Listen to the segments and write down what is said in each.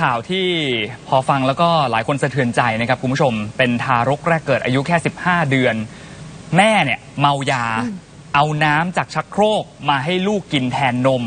ข่าวที่พอฟังแล้วก็หลายคนสะเทือนใจนะครับคุณผู้ชม เป็นทารกแรกเกิดอายุแค่ 15 เดือน แม่เนี่ยเมายา เอาน้ำจากชักโครกมาให้ลูกกินแทนนม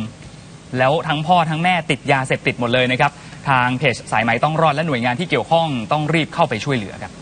แล้วทั้งพ่อทั้งแม่ติดยาเสพติดหมดเลยนะครับ ทางเพจสายไหมต้องรอดและหน่วยงานที่เกี่ยวข้องต้องรีบเข้าไปช่วยเหลือครับ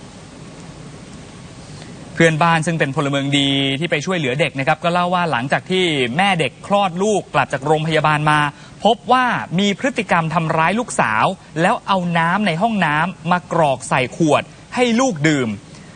เพื่อนบ้านซึ่งเป็นพลเมืองดีที่ไปช่วยเหลือเด็กนะครับก็เล่าว่าหลังจากที่แม่เด็กคลอดลูกกลับจากโรงพยาบาลมา พบว่ามีพฤติกรรมทำร้ายลูกสาว แล้วเอาน้ำในห้องน้ำมากรอกใส่ขวดให้ลูกดื่ม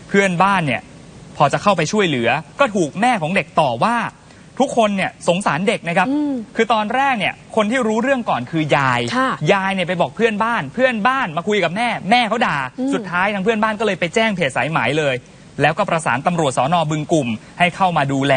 เพื่อนบ้านเนี่ยพอจะเข้าไปช่วยเหลือ ก็ถูกแม่ของเด็กต่อว่า ทุกคนเนี่ยสงสารเด็กนะครับอืมคือตอนแรกเนี่ยคนที่รู้เรื่องก่อนคือยายค่ะยายเนี่ยไปบอกเพื่อนบ้าน เพื่อนบ้านมาคุยกับแม่ แม่เขาด่าอืมสุดท้ายทางเพื่อนบ้านก็เลยไปแจ้งเพจสายไหมเลย แล้วก็ประสานตำรวจสอนอบึงกลุ่ม ให้เข้ามาดูแล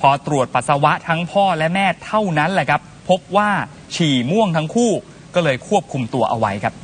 พอตรวจปัสสาวะทั้งพ่อและแม่เท่านั้นแหละครับ พบว่า ฉี่ม่วงทั้งคู่ก็เลยควบคุมตัวเอาไว้ครับ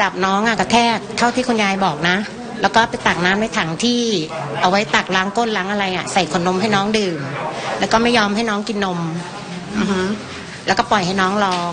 จับน้องอะกระแทกเท่าที่คุณยายบอกนะ แล้วก็ไปตักน้ำในถังที่เอาไว้ตักล้างก้นล้างอะไรอะใส่ขวดนมให้น้องดื่ม แล้วก็ไม่ยอมให้น้องกินนมอือฮึแล้วก็ปล่อยให้น้องร้อง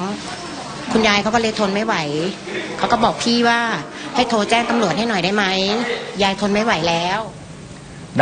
คุณยายเขาก็เลยทนไม่ไหวเขาก็บอกพี่ว่าให้โทรแจ้งตำรวจให้หน่อยได้ไหมยายทนไม่ไหวแล้ว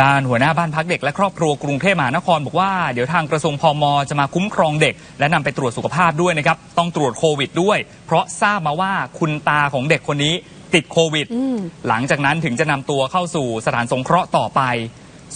ด้านหัวหน้าบ้านพักเด็กและครอบครัวกรุงเทพมหานครบอกว่าเดี๋ยวทางกระทรวงพมจะมาคุ้มครองเด็ก และนำไปตรวจสุขภาพด้วยนะครับ ต้องตรวจโควิดด้วย เพราะทราบมาว่าคุณตาของเด็กคนนี้ติดโควิด หลังจากนั้นถึงจะนำตัวเข้าสู่สถานสงเคราะห์ต่อไป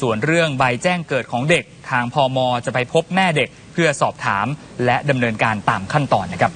ส่วนเรื่องใบแจ้งเกิดของเด็ก ทางพมจะไปพบแม่เด็ก เพื่อสอบถามและดำเนินการตามขั้นตอนนะครับ